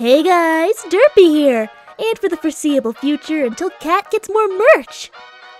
Hey guys, Derpy here, and for the foreseeable future until Kat gets more merch.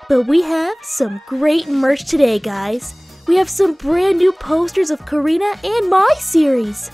But we have some great merch today, guys. We have some brand new posters of Karina and my series.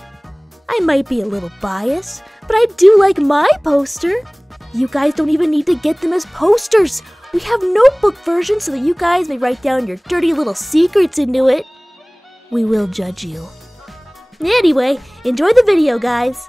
I might be a little biased, but I do like my poster. You guys don't even need to get them as posters. We have notebook versions so that you guys may write down your dirty little secrets into it. We will judge you. Anyway, enjoy the video, guys.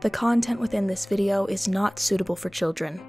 The content within this video is not suitable for children.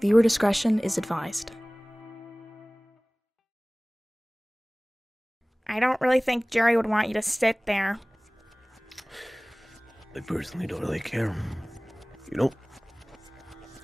Viewer discretion is advised. I don't really think Jerry would want you to sit there. I personally don't really care. You know?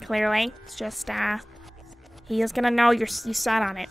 Clearly, it's just uh, he is gonna know you're you sat on it.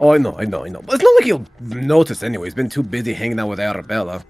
Oh, I know, I know, I know. But it's not like he'll notice anyway. He's been too busy hanging out with Arabella.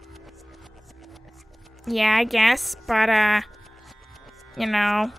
Yeah, I guess, but uh, you know,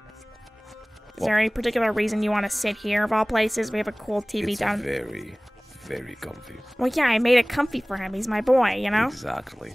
is there any particular reason you want to sit here of all places? We have a cool TV It's down. very, very comfy. Well, yeah, I made it comfy for him. He's my boy, you know. Exactly.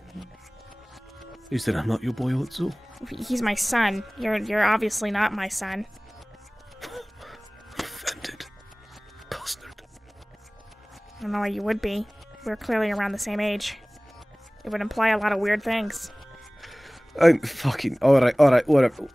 You said I'm not your boy, Otso? He's my son. You're you're obviously not my son. Offended. Bastard. I don't know why you would be. We're clearly around the same age. It would imply a lot of weird things. I'm fucking... Alright, alright, whatever.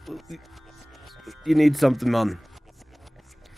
You need something, man.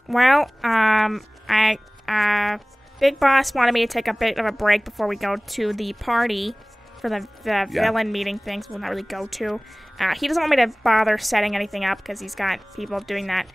Well, um, I, uh, Big Boss wanted me to take a bit of a break before we go to the party for the, the villain meeting things we'll not really go to. Uh, he doesn't want me to bother setting anything up because he's got people doing that.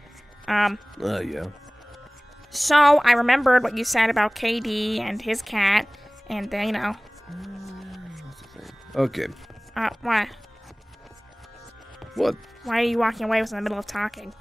Um, Uh, yeah. so I remembered what you said about KD and his cat, and then, you know, Okay. uh, why? What? Why are you walking away? I was in the middle of talking.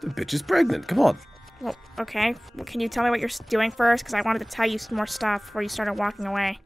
The bitch is pregnant. Come on. Well, okay. Well, can you tell me what you're doing first? Because I wanted to tell you some more stuff before you started walking away.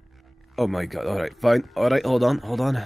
Oh my god. Alright, fine. Alright, hold on, hold on.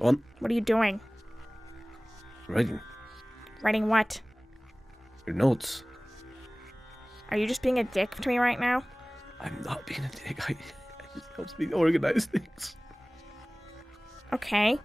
On. What are you doing? Writing. Writing what? Your notes. Are you just being a dick to me right now? I'm not being a dick. I, I just helps me organize things. Okay.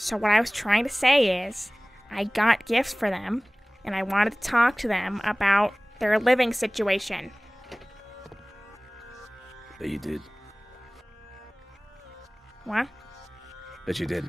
So what I was trying to say is, I got gifts for them, and I wanted to talk to them about their living situation. That you did. What? That you did.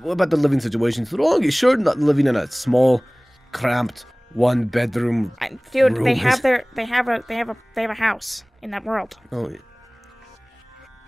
What, about the living situation? So long you sure not living in a small, cramped, one bedroom. I, dude, they Room have their they have a they have a they have a house in that world. Oh, yeah.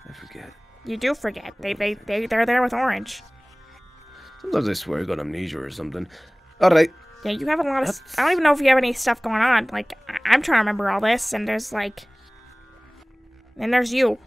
I forget. You do forget. They they they they're there with Orange. Sometimes I swear I got amnesia or something. Alright. Yeah, you have a lot of. That's- I don't even know if you have any stuff going on. Like I- I'm trying to remember all this, and there's like, and there's you.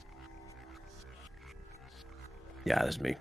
Yeah, that's me.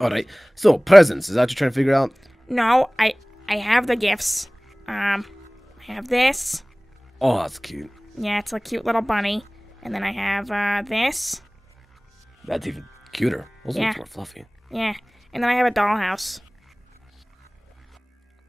Alright. So, presents. Is that what you're trying to figure out? No, I I have the gifts. Um, I have this. Oh, that's cute. Yeah, it's a cute little bunny. And then I have uh this. That's even cuter. Also, Yeah. looks more fluffy. Yeah, and then I have a dollhouse.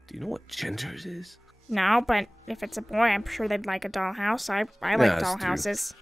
Do you know what genders is? No, but if it's a boy, I'm sure they'd like a dollhouse. I I like Yeah, that's true. dollhouses.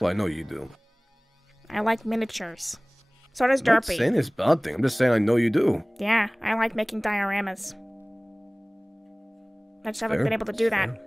Well, I know you do. I like miniatures. So does I'm not Derpy. saying it's a bad thing. I'm just saying I know you do. Yeah, I like making dioramas. I just haven't been able to do that. fair.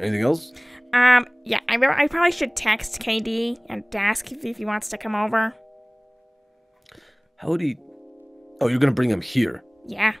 Anything else? Um, yeah, I, I probably should text KD and ask if, if he wants to come over. How would he? Oh, you're gonna bring him here. Yeah.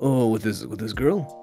Oh, with this with this girl?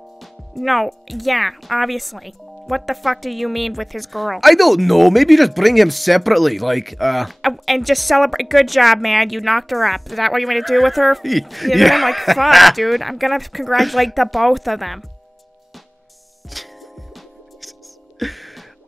No, yeah, obviously. What the fuck do you mean with his girl? I don't know. Maybe just bring him separately. Like, uh, Uh, and just celebrate. Good job, man. You knocked her up. Is that what you want to do with her? yeah. You know, I'm like, fuck, dude. I'm gonna congratulate the both of them.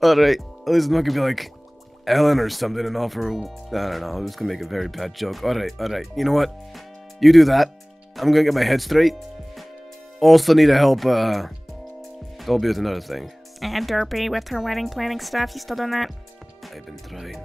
All right. At least I'm not gonna be like Ellen or something and offer. I don't know. I'm just gonna make a very bad joke. All right. All right. You know what? You do that. I'm gonna get my head straight. Also need to help. Uh, Dolby with another thing. And Derpy with her wedding planning stuff. You still doing that? I've been trying.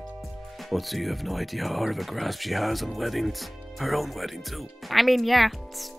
What? So you have no idea how hard of a grasp she has on weddings. Her own wedding too. I mean, yeah. It's,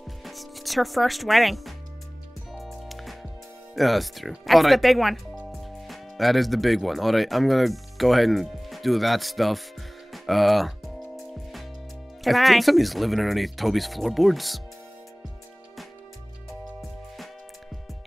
it's her first wedding. Yeah, that's true. That's All the right. big one. that is the big one. All right, I'm gonna go ahead and do that stuff. Uh, Can I I? think somebody's living underneath Toby's floorboards.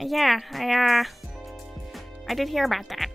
Yeah, I uh, I did hear about that.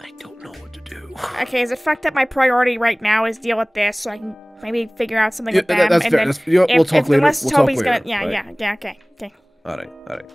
I don't know what to do. Okay, is it fucked up? My priority right now is deal with this, so I can maybe figure out something Yeah, with them. that's and fair. then That's, you know, if, we'll talk if, later. Unless we'll Toby's talk gonna, yeah, right. yeah, yeah. Okay, okay. All right, all right.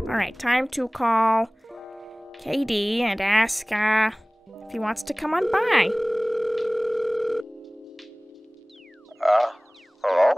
All right, time to call KD and ask uh, if he wants to come on by. Uh, hello?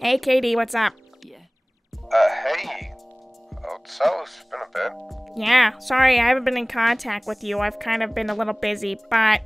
Hey, KD, what's up? Yeah. Uh, hey. Oh, so it's been a bit. Yeah, sorry, I haven't been in contact with you. I've kind of been a little busy, but.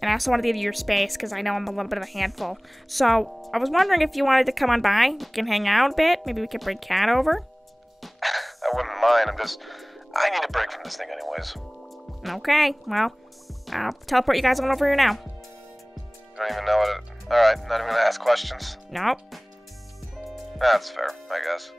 And I also wanted to give you your space because I know I'm a little bit of a handful. So, I was wondering if you wanted to come on by. We can hang out a bit. Maybe we could bring Kat over. I wouldn't mind. I'm just. I need a break from this thing, anyways. Okay, well, I'll teleport you guys on over here now. You don't even know what it. Alright, not even gonna ask questions. Nope. That's fair, I guess.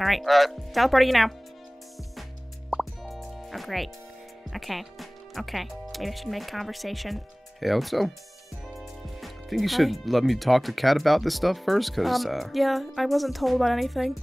Alright, Alright, teleporting you now. Oh, great. Okay. Okay. Maybe I should make conversation. Hey, Otso. I think you should let me talk to Kat about this stuff first, cause Um, uh, yeah, I wasn't told about anything.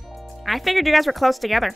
I figured you guys were close together.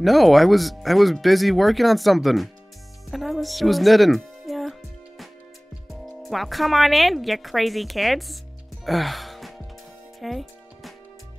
No, I was I was busy working on something. And I was. She was uh, knitting. Yeah. Well, come on in, you crazy kids. Okay.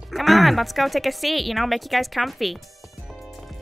Come on, let's go take a seat, you know, make you guys comfy.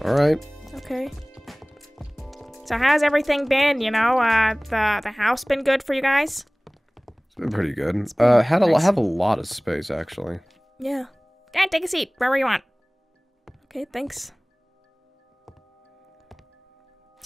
All right. Okay. So how's everything been, you know? Uh the the house been good for you guys? It's been pretty good. Uh, had a have a lot of space actually. Yeah. Yeah, take a seat, wherever you want. Okay, thanks.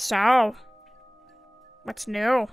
So what's new?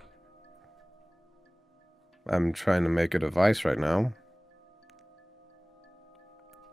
I'm trying to make a device right now.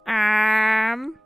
Um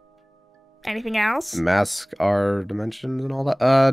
anything else? Mask our dimensions and all that. Uh,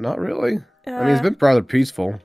not really. Uh, I mean, it's been rather peaceful.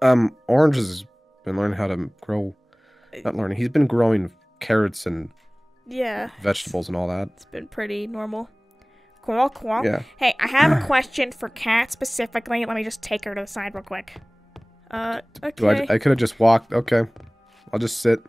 Um, Orange has been learning how to grow. Not learning. He's been growing carrots and Yeah. vegetables and all that. It's been pretty normal. Cool, cool. Yeah. Hey, I have a question for Kat specifically. Let me just take her to the side real quick. Uh, okay. Do I? I could have just walked. Okay. I'll just sit.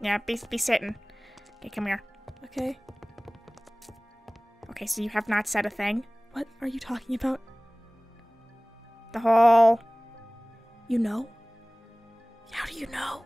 Yeah, be be sitting. Okay, come here. okay. Okay, so you have not said a thing. What are you talking about? The whole You know? How do you know?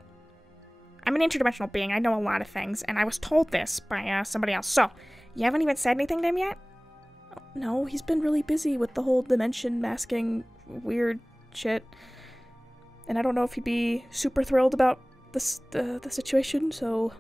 I'm an interdimensional being. I know a lot of things, and I was told this by uh, somebody else. So, you haven't even said anything to him yet? No, he's been really busy with the whole dimension masking weird shit. And I don't know if he'd be super thrilled about this the the situation, so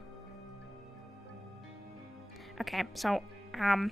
Okay, so um,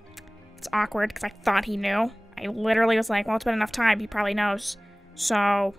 it's awkward because I thought he knew. I literally was like, well, it's been enough time. He probably knows. So,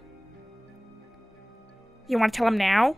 you want to tell him now?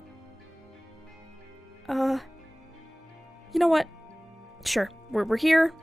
uh You know what? Sure. We're we're here.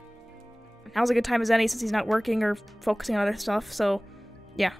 Now's a good time as any since he's not working or focusing on other stuff, so yeah.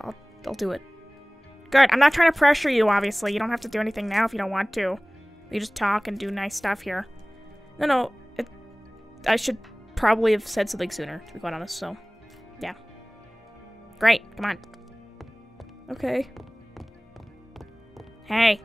I'll I'll do it. Good. I'm not trying to pressure you, obviously. You don't have to do anything now if you don't want to. You just talk and do nice stuff here. No, no. It, I should probably have said something sooner, to be quite honest. So, yeah. Great. Come on. okay. Hey.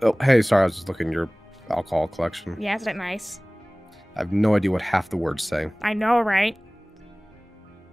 Oh, hey. Sorry, I was just looking at your alcohol collection. Yeah, isn't it nice? I have no idea what half the words say. I know, right?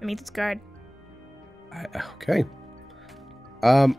It means it's good. I, okay. Um.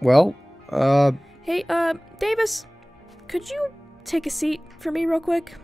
Well. Uh. Hey, uh, Davis, could you take a seat for me real quick?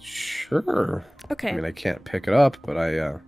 Sure. Okay. I mean, I can't pick it up, but I. uh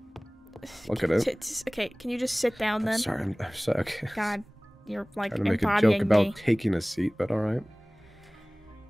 Look at it. T- t- okay, can you just sit down I'm then? sorry. I'm, I'm sorry. Okay. God, you're like I Trying to make a embodying joke about me. taking a seat, but all right.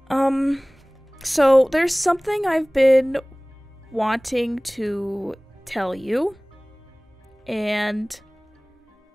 Um, so there's something I've been wanting to tell you, and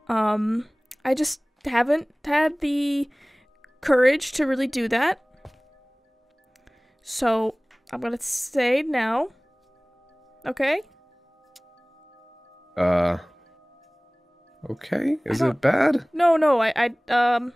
um, I just haven't had the courage to really do that. So I'm gonna say now. Okay. Uh. Okay. Is it bad? No, no, I, I, um.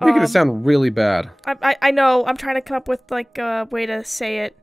Making um, it sound really bad. I, I, I know. I'm trying to come up with like a way to say it.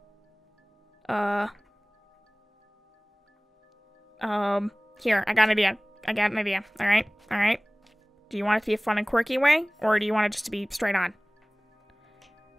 Uh. Um. Here, I got an idea. I got an idea. All right. All right. Do you want it to be a fun and quirky way, or do you want it just to be straight on?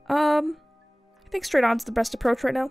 Um, I think straight on's the best approach right now.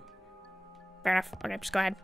Fair enough. Okay, just go ahead.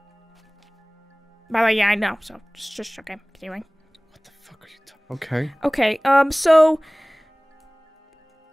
By the way, yeah, I know. So just, just okay. Continuing. What the fuck are you talking? Okay. Okay, um, so,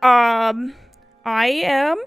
um, I am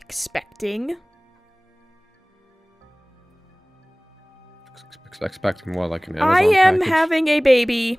expecting, Expecting what, like an Amazon I am package? having a baby.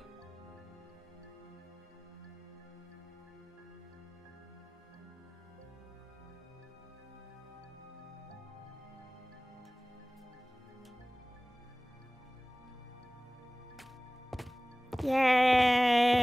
Yay!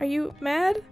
Are you mad?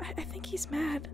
I, I think he's mad.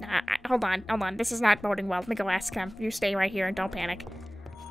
Nah, I- hold on, hold on. This is not boding well. Let me go ask him. You stay right here and don't panic.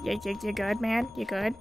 You, you, you good, man? You good?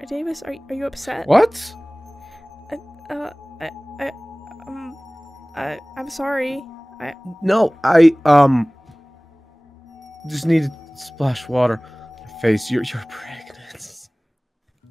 Uh, Davis, are, are you upset? What? Uh, I, I, um, I, I'm sorry. I... No, I um just needed to splash water. My face. You're you're pregnant.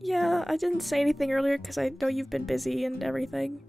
Yeah, I didn't say anything earlier because I know you've been busy and everything.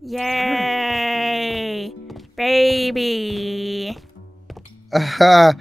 Yay! Baby! Uh,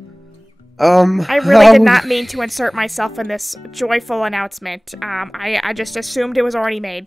um. I really how- did not mean to insert myself in this joyful announcement. Um, I, I just assumed it was already made.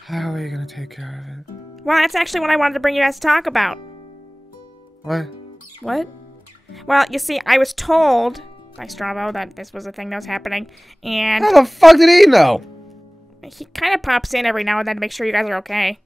How are you gonna take care of it? Well, that's actually what I wanted to bring you guys to talk about. What? What? Well, you see, I was told by Strabo that this was a thing that was happening, and How the fuck did he know? he kind of pops in every now and then to make sure you guys are okay.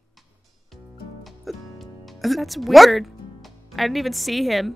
That's What? weird. I didn't even see him.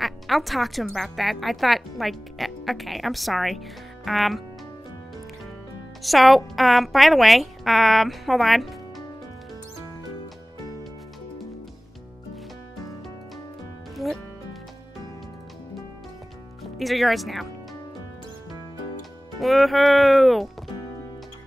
I, I'll talk to him about that. I thought, like, eh, okay, I'm sorry. Um, so, um, by the way, um, hold on. These are yours now. Woohoo!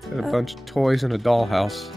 Got a bunch of toys in a dollhouse.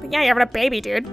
But yeah, you're having a baby, dude.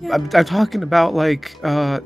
Yeah. I'm, I'm talking about like uh.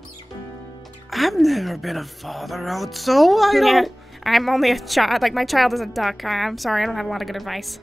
I've never been a father out, so I don't. I'm only a child. Like, my child is a duck. I'm sorry, I don't have a lot of good advice.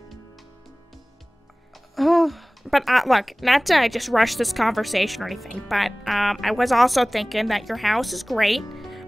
Uh, But uh, look, not to just rush this conversation or anything, but um, I was also thinking that your house is great.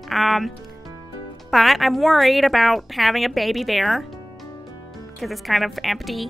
Um, but I'm worried about having a baby there because it's kind of empty.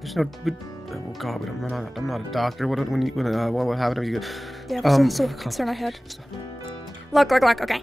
there's no. We, oh God, we don't, I'm not. I'm not a doctor. What when you when uh, what would happen if you? Yeah, that's Um, also a concern I had. Look, look, look. Okay,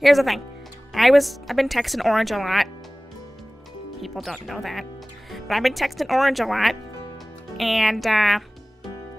here's the thing. I was I've been texting Orange a lot. People don't know that, but I've been texting Orange a lot, and uh,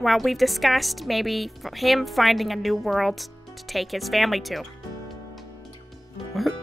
well, we've discussed maybe him finding a new world to take his family to. What?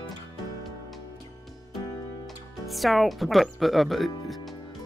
So, But what I- but but, uh, but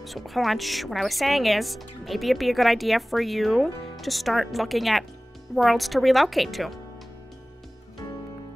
So hold on. Shh. What I was saying is maybe it'd be a good idea for you to start looking at worlds to relocate to.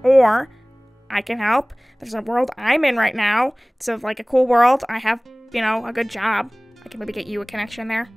Or I can help. There's a world I'm in right now. It's a, like a cool world. I have, you know, a good job. I can maybe get you a connection there.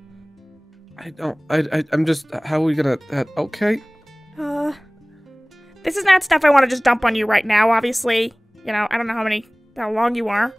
I don't. I, I I'm just. How are we gonna? Uh, okay. Uh, This is not stuff I want to just dump on you right now. Obviously, you know, I don't know how many, how long you are.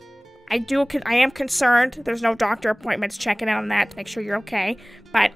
I do. I am concerned. There's no doctor appointments checking in on that to make sure you're okay. But,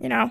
you know,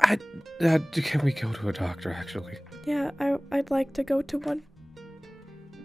I. Uh, can we go to a doctor? Actually. yeah, I, I'd like to go to one.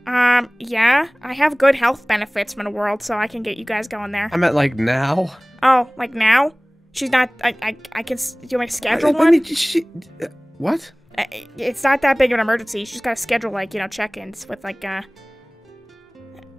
Um, yeah, I have good health benefits from the world, so I can get you guys going there. I meant like now. Oh, like now? She's not. I. I. I can. Do you want to schedule I, one? I mean, she, uh, what? Uh, It's not that big of an emergency. She's got to schedule like you know check-ins with like uh.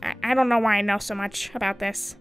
I, I don't know why I know so much about this.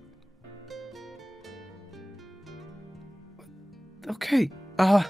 Okay. Uh.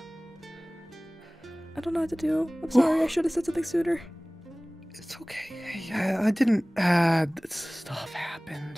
I don't know what to do. I'm sorry, I should have said something sooner. It's okay. Hey, I, I didn't. Uh, stuff happened.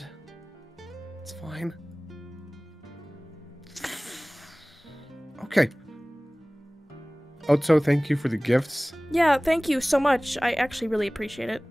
Otso, thank you for the gifts. Yeah, thank you so much. I actually really appreciate it.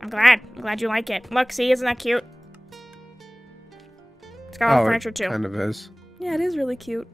I'm glad. I'm glad you like it. Look, see, isn't that cute? It's got all the it furniture too. kind of is. Yeah, it is really cute.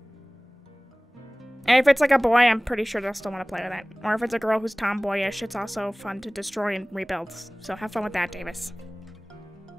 And if it's like a boy, I'm pretty sure they'll still want to play with it. Or if it's a girl who's tomboyish, it's also fun to destroy and rebuild. So have fun with that, Davis.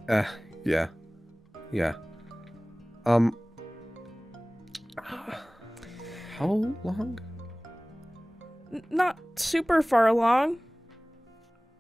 Uh, yeah. Yeah. Um. How long? Not super far along.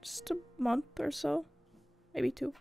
Just a month or so. Maybe two.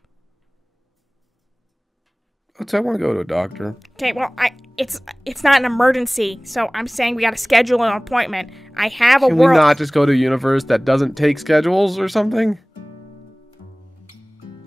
Let's. I want to go to a doctor. Okay, well, I it's it's not an emergency, so I'm saying we got to schedule an appointment. I have a Can we world. not just go to a universe that doesn't take schedules or something?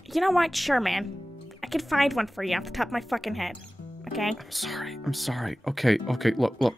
You know what? Sure, man. I can find one for you off the top of my fucking head. Okay. I'm sorry. I'm sorry. Okay. Okay. Look. Look.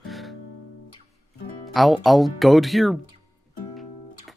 I'll. I'll go to your.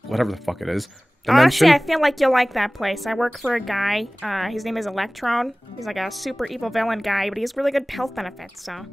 Whatever the fuck it is. Honestly, I feel like you'll like that place. I work for a guy. Uh, his name is Electron. He's like a super evil villain guy, but he has really good health benefits. So,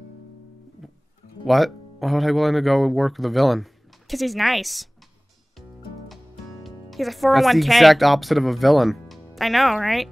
What? Why would I be willing to go and work with a villain? cause he's nice. He's a 401k. That's the exact opposite of a villain. I know, right?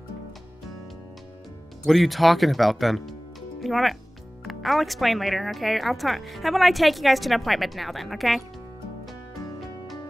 What are you talking about then? You wanna? I'll explain later. Okay. I'll talk. How about I take you guys to an appointment now, then? Okay.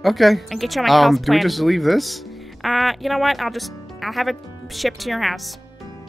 Okay. And get you on my Um. health Do we just leave this? Uh, you know what? I'll just I'll have it shipped to your house.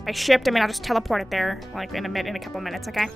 By shipped, I mean I'll just teleport it there, like in a minute, in a couple minutes. Okay.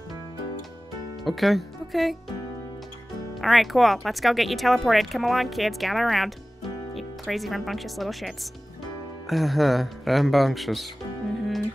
Okay. Okay. All right, cool. Let's go get you teleported. Come along, kids. Gather around. You crazy, rambunctious little shits. Uh huh. Rambunctious. Mm-hmm.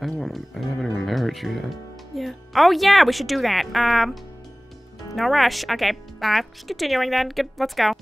I want to. I haven't even married you yet. Yeah. Oh yeah, we should do that. Um, no rush. Okay. Uh, just continuing then. Good. Let's go.